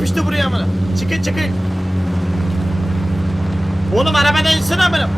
yapıştı buraya amına. Çıkın çıkın. Oğlum arabadan insene amına.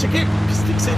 Çıkın pislik seni.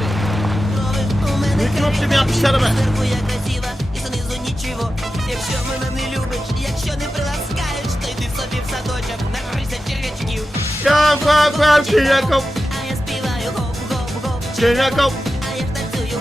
Mikrop gibi yapmışlar araba. Твоя красива і знизу нічого. Якщо мене не любиш, якщо не приласкаєш, то йди собі в садочок, накрийся черв'ячків. Kalk kalk kalk Çiğnakop. А я співаю гоп-гоп-гоп, Çiğnakop. а я ж танцюю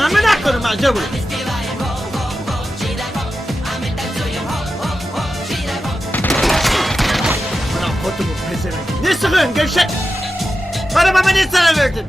Amına koyayım ha gel buraya. Bana kodu bu pezevenk. Ne sıkıyorsun gevşek? Arabama ne sana verdin?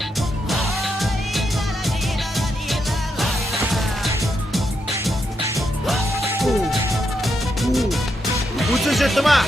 Ucuz yırttım ha.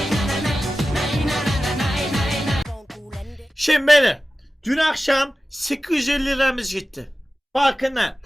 Şimdi beni. Dün akşam 850 liramız gitti. Farkında.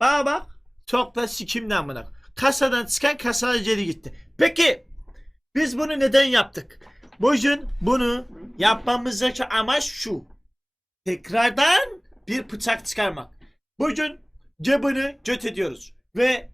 Bana bak. Çok da sikimden amına. Kasadan çıkan kasaya geri gitti. Peki. Biz bunu neden yaptık? Bugün bunu yapmamızdaki amaç şu. Tekrardan bir bıçak çıkarmak. Bugün cebini göt ediyoruz. Ve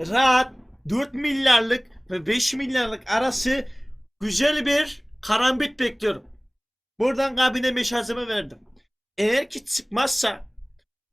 rahat 4 milyarlık ve 5 milyarlık arası güzel bir karambit bekliyorum. Buradan kabine meşazımı verdim. Eğer ki çıkmazsa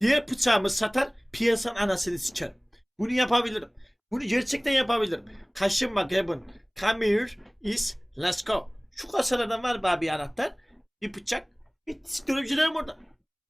diğer bıçağımı satar piyasanın anasını sikerim. Bunu yapabilirim. Bunu gerçekten yapabilirim. Kaşınma Gabon. Come here is let's go. Şu kasalardan var mı abi anahtar? Bir bıçak. Bir siktiricilerim burada.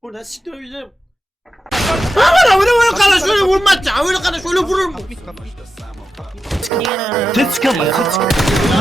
Burada siktiricilerim. Aman aman aman kana şöyle vurmaz ya. Öyle kana şöyle vurur mu? Çıkama ses çıkama.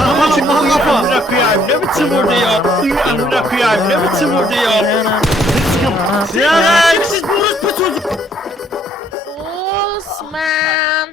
Aman. Amına koyayım ne biçim vurdu ya. Amına koyayım ne biçim vurdu ya. Ses çıkama. Ya siz bu çocuk. Osman.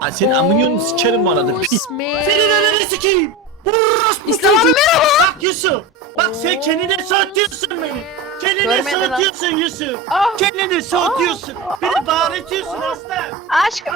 Ay senin amını sikerim bu arada. Pis. Osman. Senin önünü sikeyim. Orospu İslam abi çocuk. merhaba. Bak Yusuf. Bak sen kendine soğutuyorsun beni. Kendine Görmedin lan. soğutuyorsun Yusuf. Ah. Kendini soğutuyorsun. Beni bağırtıyorsun hasta. Aşkım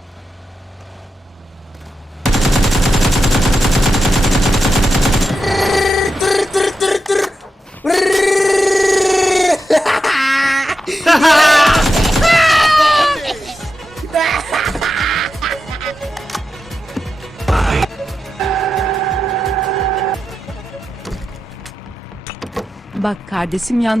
Bak kardeşim yan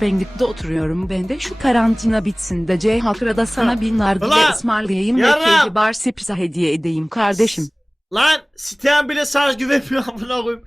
Pendik'te oturuyorum ben de şu karantina bitsin de C Hakra'da sana bir nargile Ulan! ısmarlayayım ve Yarram! keyfi bar pizza hediye edeyim kardeşim. Lan siteyen bile sana güvenmiyor amına koyayım.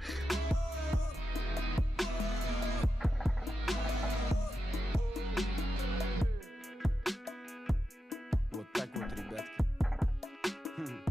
Вот так вот, ребятки. Хм.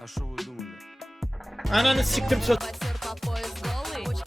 А что вы думали? Ananı siktim söz.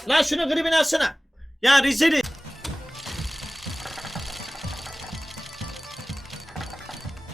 Lan şunu gribini alsana. Ya Rizeli.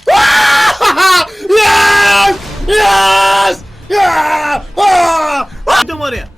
yes! Yes! Yeah! Ah! Gittim oraya.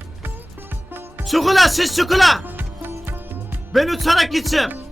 Çukula siz çukula. Ben uçarak gideceğim.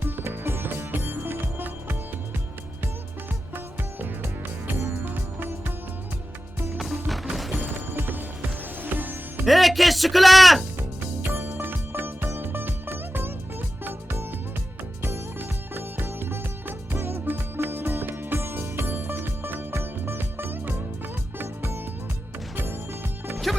Herkes çukula.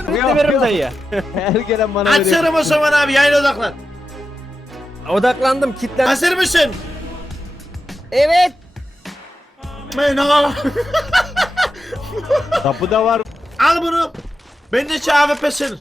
Ne veririm dayı. Her gelen bana veriyor. Açarım o zaman abi yayına odaklan. Odaklandım kitlen. Hazır mısın? Evet. Mena. Kapıda var. Al bunu. Bendeki AWP'sin.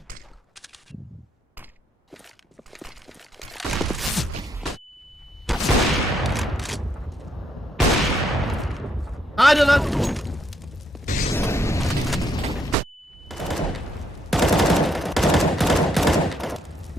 Hadi lan.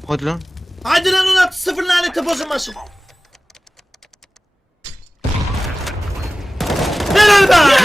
Hadi lan. Hadi lan onu at sıfır laneti bozulmasın. Helal be!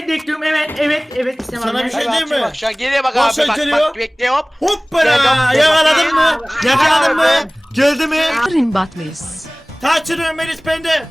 evet bekliyorum evet evet evet istemem. Sana ben. bir şey diyeyim mi? Bak şu an geriye bak Boş abi bak bak bekle hop. Hoppala yakaladın mı? Yakaladın mı? Geldi mi? Yarın batmayız. Taçırıyorum Melis bende.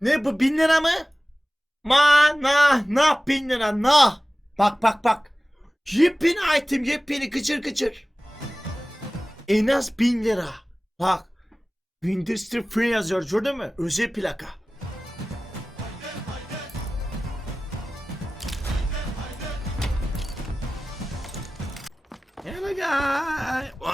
Ne bu bin lira mı? Ma na na bin lira na. Bak bak bak. Yepyeni item yepyeni kıçır kıçır. En az bin lira. Bak. Winchester Free yazıyor gördün mü? Özel plaka. Hello guy.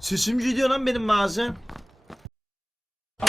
Sesim gidiyor lan benim bazen.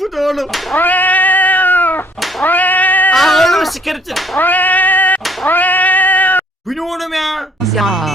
Bu ne oğlum? Aa oğlum seni. Bu ne oğlum ya? Ya.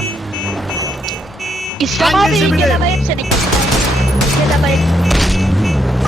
İslam abi bile? gel alayım seni. Gel alayım.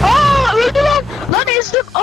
Aa öldü lan. Lan ezdim. Aa.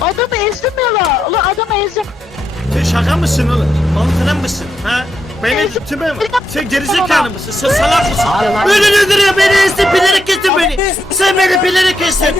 Adamı ezdim ya la. Ulan adamı ezdim. Sen şaka mısın oğlum? Mantıran mısın? Ha? Beni Evet. tutma mı? Sen gerizekalı mısın? Sen salak mısın? Beni öldürüyor beni ezdi bilerek kestin beni. Sen beni bilerek kestin.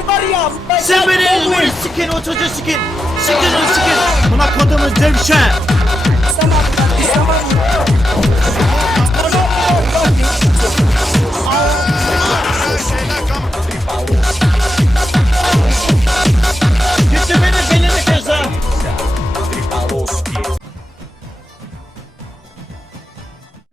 Sen beni beni sikin o çocuğu sikin. Sikin onu sikin. Buna kodumuz devşe.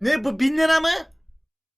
Ne bu bin lira mı?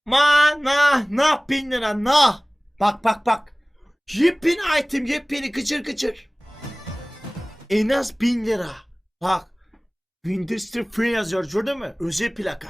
Ma na na bin lira na. Bak bak bak. Yepyeni item yepyeni kıçır kıçır. En az bin lira. Bak. Winchester Free yazıyor gördün mü? Özel plaka.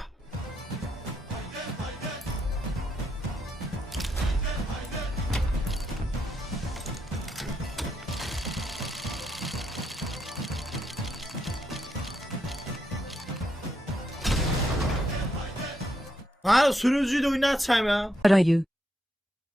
Ha sürücüyü de oynatayım ya. Parayı.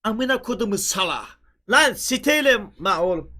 Amına kodumu sala. Lan siteyle ma oğlum.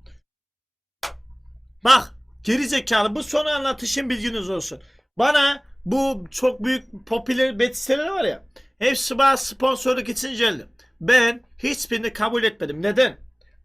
Bak geri zekalı bu son anlatışım bilginiz olsun. Bana bu çok büyük popüler bet siteleri var ya. Hepsi bana sponsorluk için geldi. Ben hiçbirini kabul etmedim. Neden?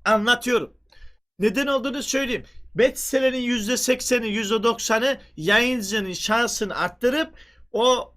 Anlatıyorum. Neden olduğunu söyleyeyim. Bet sitelerin %80'i %90'ı yayıncının şansını arttırıp o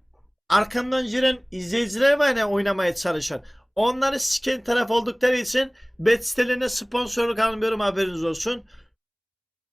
arkamdan giren izleyiciler var ya oynamaya çalışan. Onları siken taraf oldukları için bet sitelerine sponsorluk almıyorum haberiniz olsun.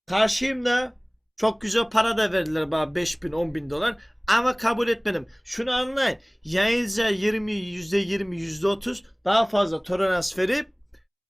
Karşıyım da çok güzel para da verdiler bana 5000 10 bin dolar ama kabul etmedim. Şunu anlayın yayıncıya 20 %20 %30 daha fazla tolerans verip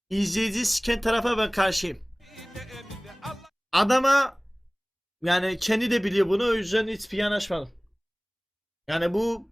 izleyici siken tarafa ben karşıyım. Adama yani kendi de biliyor bunu o yüzden hiçbir yanaşmadım. Yani bu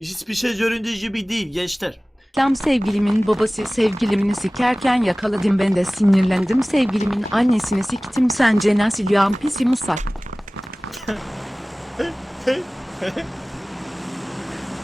hiçbir şey göründüğü gibi değil gençler. İslam sevgilimin babası sevgilimini sikerken yakaladım ben de sinirlendim sevgilimin annesini siktim sence nasıl yan pisi musa.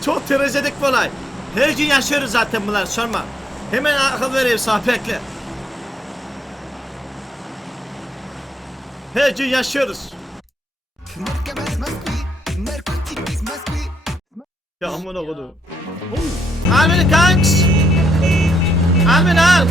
Çok trajedik bir olay. Her gün yaşıyoruz zaten bunlar sorma. Hemen akıl vereyim sana bekle. Her gün yaşıyoruz. Amına kodu. Beni kanks. Al beni al.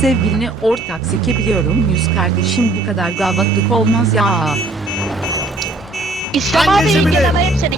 Sevgilini ortak sikebiliyorum yüz kardeşim bu kadar gavatlık olmaz ya. İslam abi bile? gel alayım seni.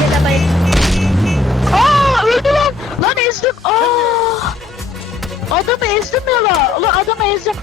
Gel alayım. Aa öldü lan. Lan ezdim. Aa. Adamı ezdim ya la. Ulan adamı ezdim.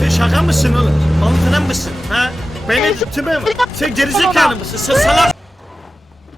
Sen şaka mısın oğlum? Mantıran mısın? Ha? Beni mı? Sen gerizekalı mısın? Sen salak.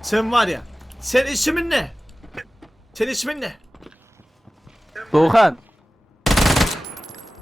Sen var ya. Sen ismin ne? Sen ismin ne? Doğukan.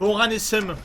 Doğan istemem.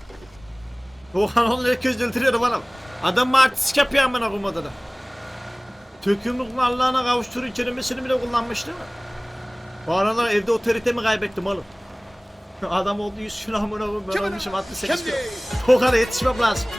Doğan onu herkes öldürüyor bana. Adam artistik yapıyor amına koyayım odada. Tökümlük Allah'ına kavuşturun kelimesini bile kullanmış değil mi? Bu aralar evde otoritemi kaybettim oğlum. Adam oldu 100 kilo amına koyayım ben olmuşum 68 kilo. Doğan'a yetişmem lazım.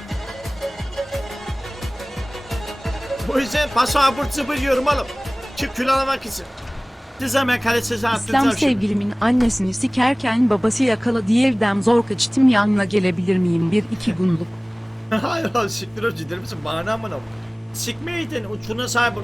Bu yüzden paso abur cıbır yiyorum oğlum. Çık kilo almak için. Dizeme kalesiz İslam sevgilimin annesini sikerken babası yakaladı evden zor kaçtım yanına gelebilir miyim bir iki günlük. Hayır hayır siktir o ciddi misin? Bana amına? Sikmeydin uçuna sahip ol.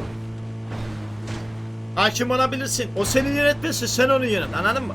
Hakim olabilirsin. O seni yönetmesin sen onu yönet anladın mı?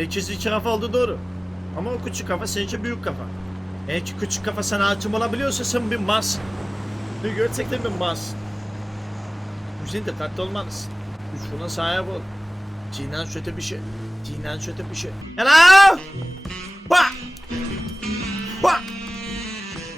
İkisi iki kafa oldu doğru. Ama o küçük kafa seninki büyük kafa. Eğer ki küçük kafa sana hakim olabiliyorsa sen bir Mars. Bir gerçekten Mars. Bu yüzden dikkatli olmalısın. Şuna sahip ol. Cinan kötü bir şey. Cinan kötü bir şey. Hello! What? What?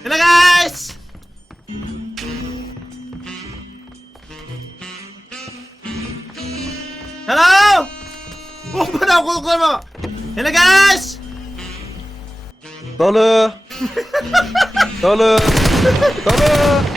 Hello guys! Hello! Oh bana kulaklarıma. Hello guys! Dolu. Dolu. Dolu.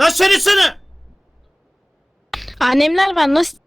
Lan seni seni! Annemler var nasıl?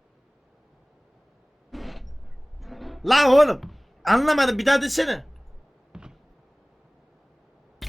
Lan oğlum. Anlamadım bir daha desene.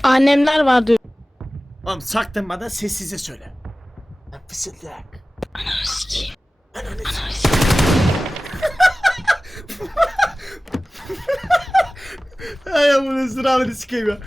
Annemler var diyor. Oğlum saktırmadan sessize söyle. Lan fısıldak. Ananı sikeyim. Ay amına sıramını sikeyim ya.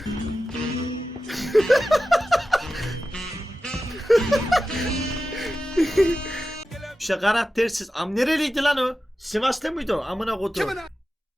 İşte karaktersiz. Am nereliydi lan o? Sivaslı mıydı o? Amına kodu.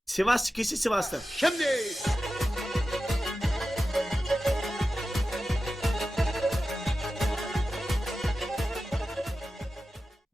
Sivas kişi Sivaslı.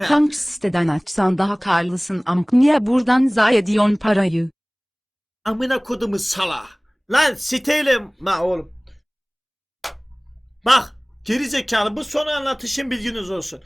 Hangi siteden açsan daha karlısın amk niye buradan zayi ediyorsun parayı? Amına kodumu sala. Lan siteyle ma oğlum. Bak geri zekalı bu son anlatışım bilginiz olsun.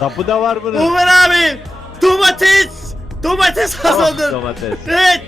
Tapu da var bunun. Uğur abi domates domates Oh, kazandın. domates. evet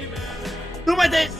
domates.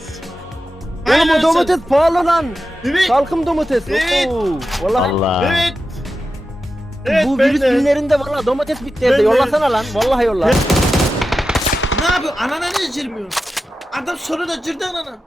Oğlum o domates pahalı lan. Evet. Salkım domates. Evet. Oo, Vallahi. Evet. Evet Bu ben virüs de. günlerinde valla domates bitti Ben evde. de. Yollasana lan. Vallahi yolla. Ne yapıyor? Anana ne cırmıyor? Adam sonra da cırdı anana.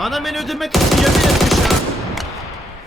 Anam beni öldürmek için yemin etmiş ya.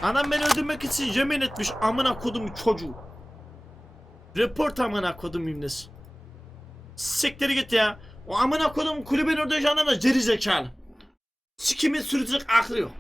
Anam beni öldürmek için yemin etmiş amına kodum çocuğu. Report amına kodum imlesi. Siktir git ya. O amına kodum kulübün orada da geri zekalı. Sikimin sürücülük aklı yok.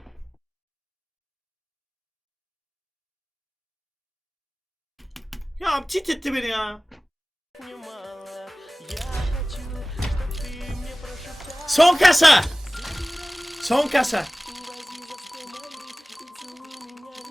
Ya tit etti beni ya. Son kasa. Son kasa.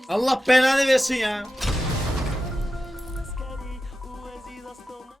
Allah belanı versin ya.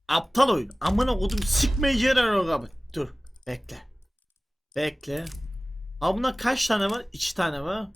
Aptal oyun. Amına kodum sikmeyi yerer o kabı. Dur. Bekle. Bekle. Abi bunda kaç tane var? 2 tane var.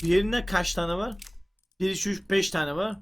Diğerinde kaç tane var? 1, 2, 3, 5 tane var.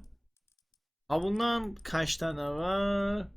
Ha bundan kaç tane var?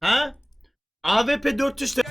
Ha? AWP 400 te-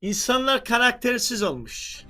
İnsanlar karaktersiz olmuş.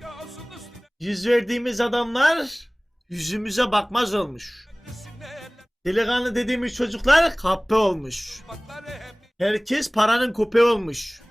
Yüz verdiğimiz adamlar yüzümüze bakmaz olmuş. Delikanlı dediğimiz çocuklar kahpe olmuş. Herkes paranın köpeği olmuş.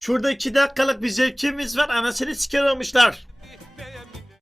Şurada iki dakikalık bir zevkimiz var anasını siker olmuşlar.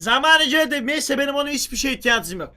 Zamanı geldi. Neyse benim ona hiçbir şey ihtiyacım yok.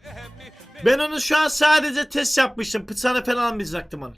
Ben onu şu an sadece test yapmıştım. Pıtsana falan almayacaktım onu.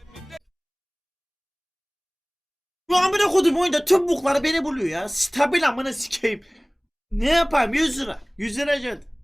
Bu amına kodum oyunda tüm bukları beni buluyor ya. Stabil amına sikeyim. Ne yapayım 100 lira. 100 lira geldi.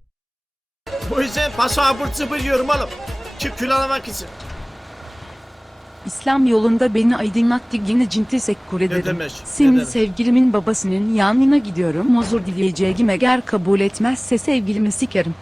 O yüzden paso abur sıfır yiyorum oğlum. Ki kül alamak için. İslam yolunda beni aydınlattı yine cin teşekkür Ne ederim. demek, ne Şimdi demek. sevgilimin babasının yanına gidiyorum. Özür dileyeceğim eğer kabul etmezse sevgilimi sikerim.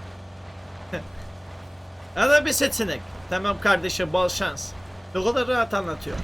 Ya da bir seçenek. Tamam kardeşim bol şans. Ne kadar rahat anlatıyor.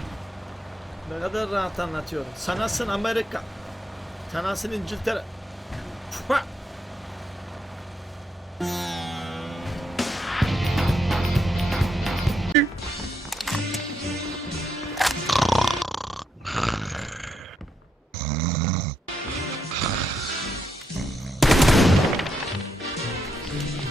Ne kadar rahat anlatıyorum. Sanasın Amerika. Sanasın İngiltere.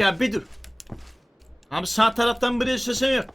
Fua! Ya bir dur. Abi sağ taraftan biri sesim yok.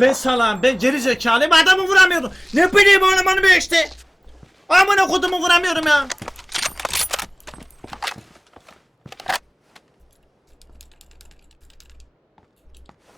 Ben salam ben geri zekalıyım adamı vuramıyordum. Ne bileyim oğlum onu bir işte. Amına kodumu vuramıyorum ya.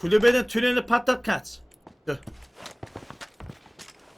Kulübenin tüneli patlat kaç. Dur.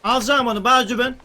Alacağım onu Bağcı ben.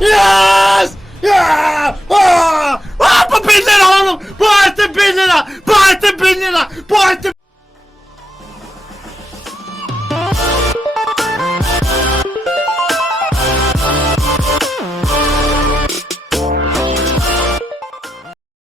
Yes! Yeah! Ah! Ah, bin lira oğlum! Bu artık bin lira! Bu artık bin lira! Bu artık